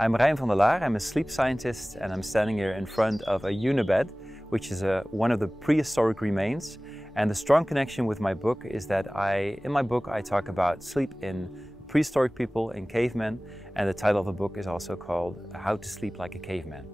I'm Merijn van de Laar, I'm a sleep scientist and I'm standing here in front of a hunebed, which is a, one of the prehistoric remains. And the strong connection with my book is that I, in my book I talk about sleep in prehistoric people, in cavemen, and the title of the book is also called How to Sleep Like a Caveman.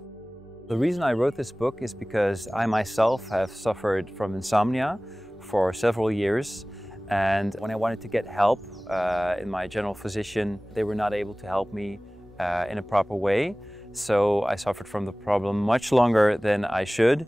The reason I wrote this book is because I myself have suffered from insomnia for several years and when I wanted to get help uh, in my general physician, they were not able to help me uh, in a proper way. So I suffered from the problem much longer than I should.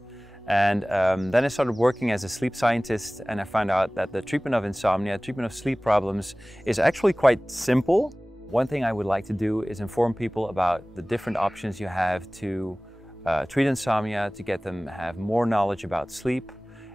And um, then I started working as a sleep scientist and I found out that the treatment of insomnia, treatment of sleep problems is actually quite simple. One thing I would like to do is inform people about the different options you have to uh, treat insomnia, to get them have more knowledge about sleep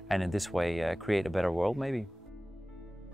and in this way uh, create a better world maybe.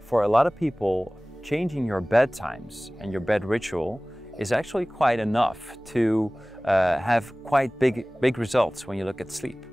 For a lot of people, changing your bedtimes and your bed ritual is actually quite enough to uh, have quite big, big results when you look at sleep.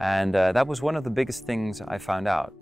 And uh, that was one of the biggest things I found out.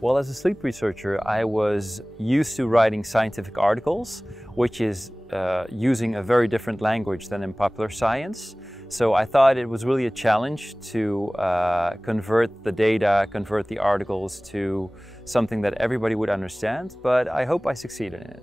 Well, as a sleep researcher, I was used to writing scientific articles, which is uh, using a very different language than in popular science. So I thought it was really a challenge to uh, convert the data, convert the articles to something that everybody would understand, but I hope I succeeded in it.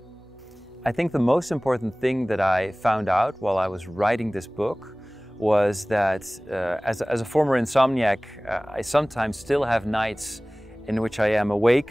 I think the most important thing that I found out while I was writing this book was that uh, as, as, a former insomniac, uh, I sometimes still have nights in which I am awake,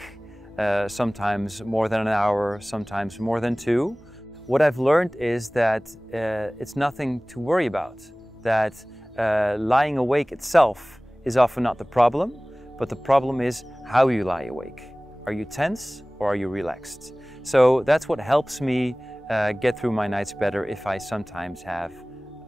uh, sometimes more than an hour, sometimes more than two. What I've learned is that uh, it's nothing to worry about, that uh, lying awake itself is often not the problem, but the problem is how you lie awake. Are you tense or are you relaxed? So that's what helps me uh, get through my nights better if I sometimes have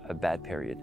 a bad period.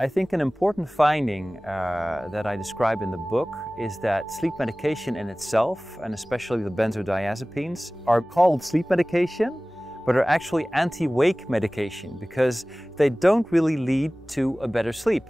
I think an important finding uh, that I describe in the book is that sleep medication in itself, and especially the benzodiazepines, are called sleep medication, but are actually anti-wake medication because they don't really lead to a better sleep.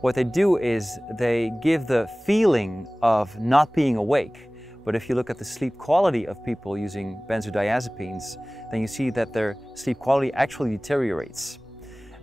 What they do is they give the feeling of not being awake. But if you look at the sleep quality of people using benzodiazepines, then you see that their sleep quality actually deteriorates.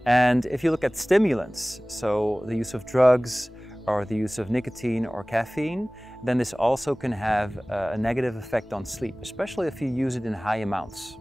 And if you look at stimulants, so the use of drugs or the use of nicotine or caffeine, then this also can have a negative effect on sleep, especially if you use it in high amounts.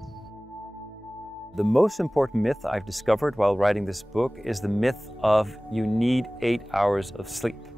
The most important myth I've discovered while writing this book is the myth of you need eight hours of sleep.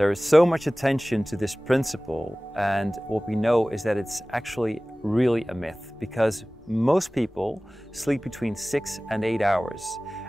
There is so much attention to this principle and what we know is that it's actually really a myth because most people sleep between six and eight hours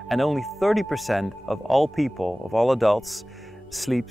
and only 30% of all people, of all adults, sleep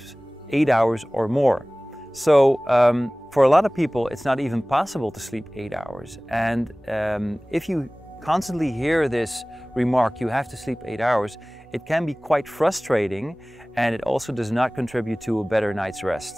eight hours or more. So um, for a lot of people, it's not even possible to sleep eight hours. And um, if you constantly hear this remark, you have to sleep eight hours, it can be quite frustrating and it also does not contribute to a better night's rest.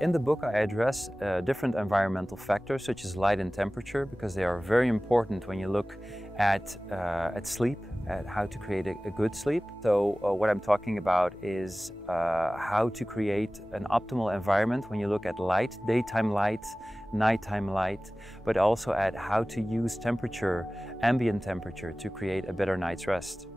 In the book I address uh, different environmental factors such as light and temperature because they are very important when you look at, uh, at sleep, at how to create a, a good sleep. So uh, what I'm talking about is uh, how to create an optimal environment when you look at light, daytime light, nighttime light, but also at how to use temperature, ambient temperature to create a better night's rest.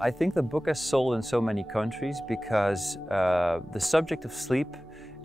I think the book has sold in so many countries because uh, the subject of sleep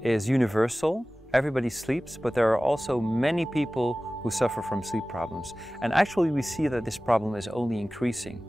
is universal. Everybody sleeps, but there are also many people who suffer from sleep problems. And actually we see that this problem is only increasing.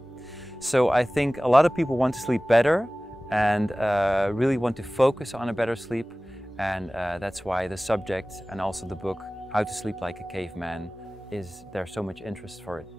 So I think a lot of people want to sleep better and uh, really want to focus on a better sleep. And uh, that's why the subject and also the book, How to Sleep Like a Caveman, is there's so much interest for it.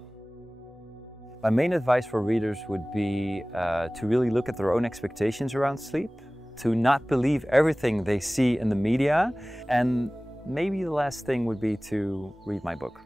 My main advice for readers would be uh, to really look at their own expectations around sleep to not believe everything they see in the media. And maybe the last thing would be to read my book.